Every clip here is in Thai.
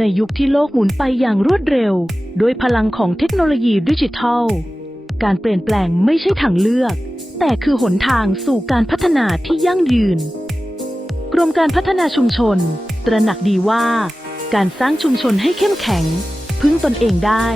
ในยุคที่โลกหมุนไปอย่างรวดเร็วด้วยพลังของเทคโนโลยีดิจิทัล การเปลี่ยนแปลงไม่ใช่ทางเลือก แต่คือหนทางสู่การพัฒนาที่ยั่งยืน กรมการพัฒนาชุมชน ตระหนักดีว่า การสร้างชุมชนให้เข้มแข็ง พึ่งตนเองได้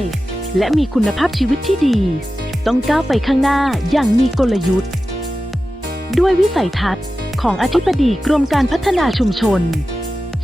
และมีคุณภาพชีวิตที่ดี ต้องก้าวไปข้างหน้าอย่างมีกลยุทธ์ ด้วยวิสัยทัศน์ของอธิบดีกรมการพัฒนาชุมชน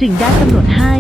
จึงได้กำหนดให้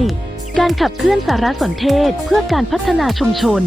การขับเคลื่อนสารสนเทศเพื่อการพัฒนาชุมชน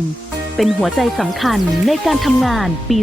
เป็นหัวใจสำคัญในการทำงานปี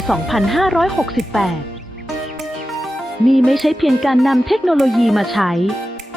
2568 นี่ไม่ใช่เพียงการนำเทคโนโลยีมาใช้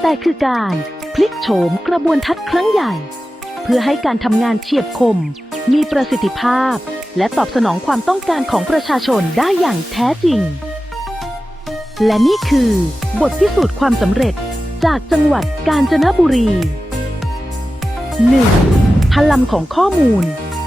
แต่คือการพลิกโฉมกระบวนทัศน์ครั้งใหญ่ เพื่อให้การทำงานเฉียบคม มีประสิทธิภาพ และตอบสนองความต้องการของประชาชนได้อย่างแท้จริง และนี่คือบทพิสูจน์ความสำเร็จจากจังหวัดกาญจนบุรี 1. พลังของข้อมูล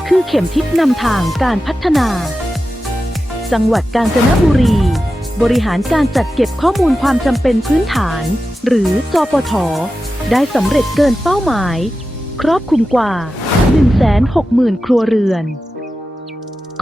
คือเข็มทิศนำทางการพัฒนา จังหวัดกาญจนบุรี บริหารการจัดเก็บข้อมูลความจำเป็นพื้นฐาน หรือจปท ได้สำเร็จเกินเป้าหมาย ครอบคลุมกว่า 160,000 ครัวเรือน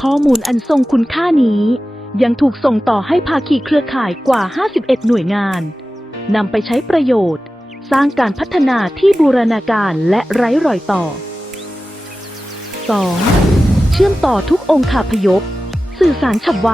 ข้อมูลอันทรงคุณค่านี้ยังถูกส่งต่อให้ภาคีเครือข่ายกว่า 51 หน่วยงานนำไปใช้ประโยชน์ สร้างการพัฒนาที่บูรณาการและไร้รอยต่อ 2. เชื่อมต่อทุกองค์คาพยพ สื่อสารฉับไว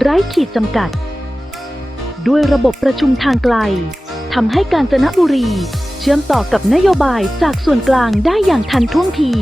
ไร้ขีดจำกัด ด้วยระบบประชุมทางไกลทำให้การจนบุรี เชื่อมต่อกับนโยบายจากส่วนกลางได้อย่างทันท่วงที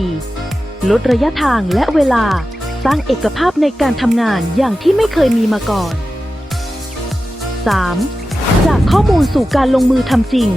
ลดระยะทางและเวลาสร้างเอกภาพในการทำงานอย่างที่ไม่เคยมีมาก่อน 3. จากข้อมูลสู่การลงมือทำจริง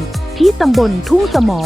ที่ตำบลทุ่งสมอ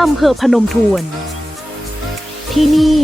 อำเภอพนมทวน ที่นี่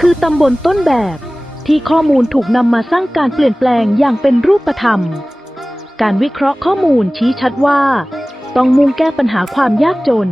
คือตำบลต้นแบบที่ข้อมูลถูกนำมาสร้างการเปลี่ยนแปลงอย่างเป็นรูปธรรม การวิเคราะห์ข้อมูลชี้ชัดว่า ต้องมุ่งแก้ปัญหาความยากจน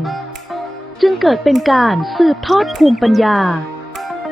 จึงเกิดเป็นการสืบทอดภูมิปัญญา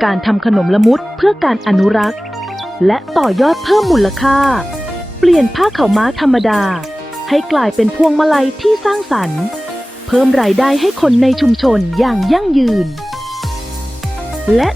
การทำขนมละมุดเพื่อการอนุรักษ์ และต่อยอดเพิ่มมูลค่า เปลี่ยนผ้าเข่าม้าธรรมดา ให้กลายเป็นพวงมาลัยที่สร้างสรรค์ เพิ่มรายได้ให้คนในชุมชนอย่างยั่งยืน และ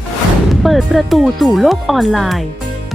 4. เปิดประตูสู่โลกออนไลน์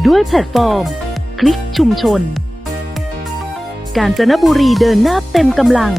ด้วยแพลตฟอร์ม คลิกชุมชน การจนบุรีเดินหน้าเต็มกำลัง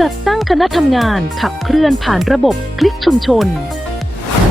จัดตั้งคณะทำงานขับเคลื่อนผ่านระบบคลิกชุมชน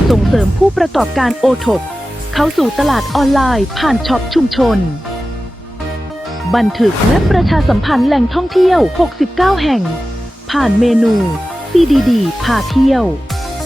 ส่งเสริมผู้ประกอบการโอทบเข้าสู่ตลาดออนไลน์ผ่านช็อปชุมชนบันทึกและประชาสัมพันธ์แหล่งท่องเที่ยว 69 แห่ง ผ่านเมนู CDD พาเที่ยว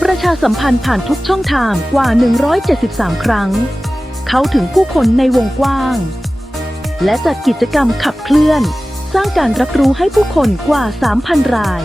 ประชาสัมพันธ์ผ่านทุกช่องทางกว่า 173 ครั้ง เข้าถึงผู้คนในวงกว้าง และจัดกิจกรรมขับเคลื่อน สร้างการรับรู้ให้ผู้คนกว่า 3,000 ราย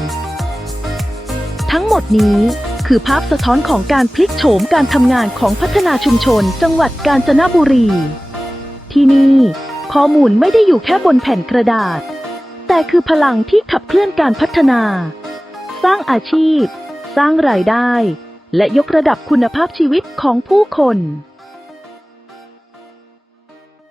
ทั้งหมดนี้คือภาพสะท้อนของการพลิกโฉมการทำงานของพัฒนาชุมชน จังหวัดกาญจนบุรี ที่นี่ ข้อมูลไม่ได้อยู่แค่บนแผ่นกระดาษ แต่คือพลังที่ขับเคลื่อนการพัฒนา สร้างอาชีพ สร้างรายได้ และยกระดับคุณภาพชีวิตของผู้คน